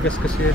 Vegas kasi